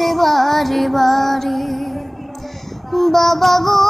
পড়ছে বারে বারে। বাবা গো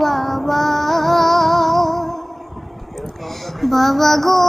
বাবা। বাবা গো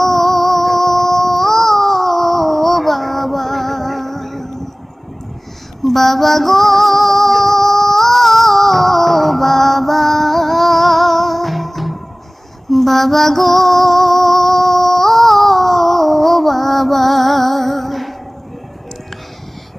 বাবা। বাবা গো বাবা। বাবা গো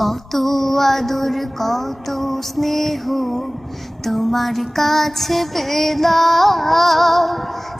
কত আদর, কত স্নেহ তোমার কাছে পেলাম।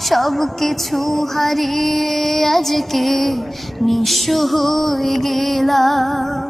সব কিছু হারিয়ে আজকে নিঃস্ব হয়ে গেলাম।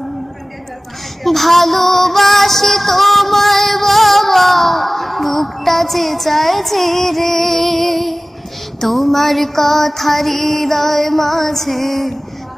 ভালোবাসি তোমায় বাবা বুকটা যে চাইছে তোমার কথা হৃদয় মাঝে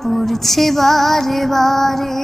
পড়ছে বারে বারে।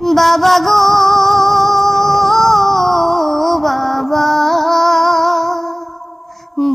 বাবা গো, বাবা।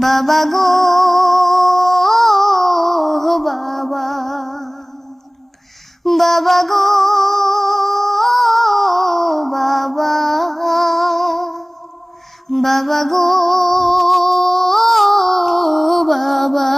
বাবা গো, বাবা। বাবা গো, বাবা। বাবা গো, বাবা।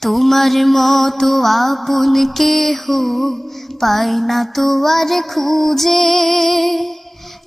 তোমার মতো আপন কেহ পাই না তো আর খুঁজে।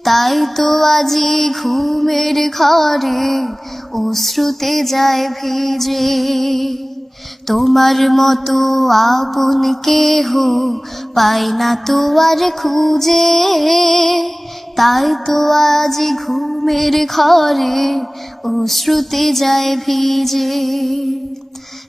তাই তো আজি ঘুমের ঘরে অশ্রুতে যায় ভিজে। তোমার মতো আপন কেহ পাই না তো আর খুঁজে। তাই তো আজি ঘুমের ঘরে অশ্রুতে যায় ভিজে।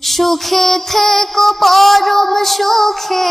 সুখে থেকো পরম সুখে